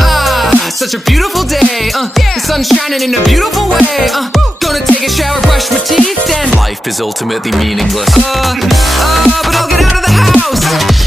Ah, such a beautiful day. Uh, the sun's shining in a beautiful way. Uh, gonna take a shower, brush my teeth, then. Life is ultimately meaningless. Uh, uh, but I'll get out of the house.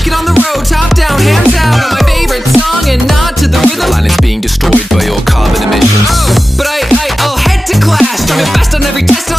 Get on the road, top down, hands out on my favorite song and nod to the The rhythm. planet is being destroyed by your carbon emissions. But I, I, I'll head to class, driving fast on every test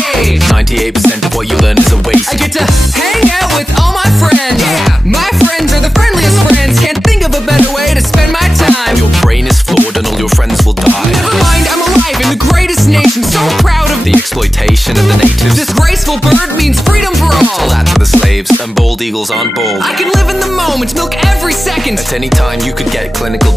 Hey, 98% of what you learn is a waste. I get to hang out with all my friends. Yeah. My friends are the friendliest friends. Can't think of a better way to spend my time. Your brain is flawed and all your friends will die. Never mind, I'm alive in the greatest nation. So proud of The exploitation of the natives. this graceful bird means freedom for Tell all. that to the slaves, and bald eagles aren't bald. I can live in the moment, milk every second. At any time, you could get clinical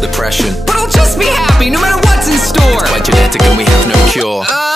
depression. But I'll just be happy no matter what's in store. By genetic, and we have no cure. Uh,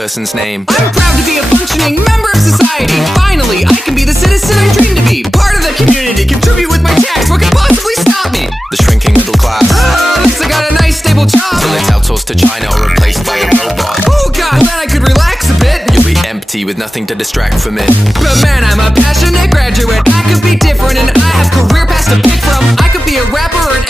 person's name. I'm proud to be a functioning member of society. Finally, I can be the citizen I dream to be. Part of the community, contribute with my tax. What could possibly stop me? The shrinking middle class. Oh, at least I got a nice stable job. Till it's outsourced to China or replaced by a robot. Oh god, then I could relax a bit. You'll be empty with nothing to distract from it. But man, I'm a passionate graduate. I could be different and I have career paths to pick from. I could be a rapper or an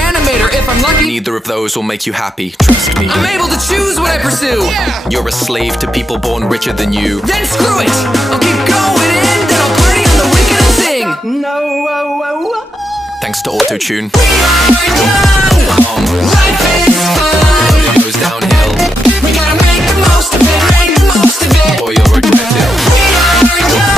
animator I'm lucky. Neither of those will make you happy, trust me. I'm able to choose what I pursue. You're a slave to people born richer than you. Then screw it. I'll keep going in, then I'll party on the weekend and sing. No. Oh, oh, oh. Thanks to autotune.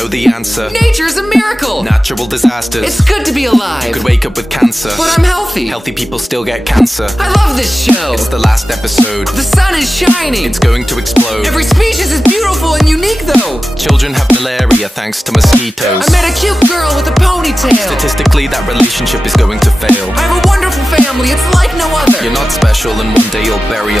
Know the answer. Nature is a miracle. Natural disasters. It's good to be alive. Could wake up with cancer. But I'm healthy. Healthy people still get cancer. I love this show. It's the last episode. The sun is shining. It's going to explode. Every species is beautiful and unique, though. Children have malaria thanks to mosquitoes. I met a cute girl with a ponytail. Statistically, that relationship is going to fail. I have a wonderful family. It's like no other. You're not special, and one day you'll bury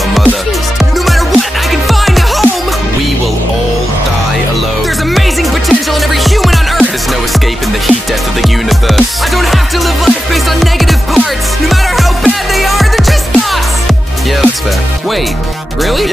your mother. No matter what, I can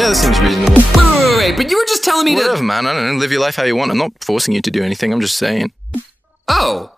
Yeah, that seems reasonable. Wait, wait, wait, wait. But you were just telling me Whatever, to. Whatever, man. I don't know. Live your life how you want. I'm not forcing you to do anything. I'm just saying. Oh.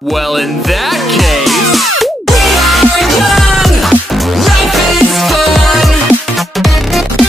Well, in that case. We are young! Life is fun!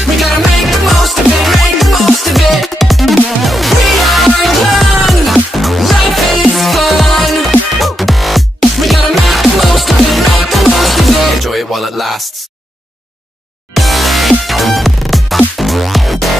We gotta make the most of it, make the most of it! We are young! Life is fun! We gotta make the most of it, make the most of it! Enjoy it while it lasts. Wow.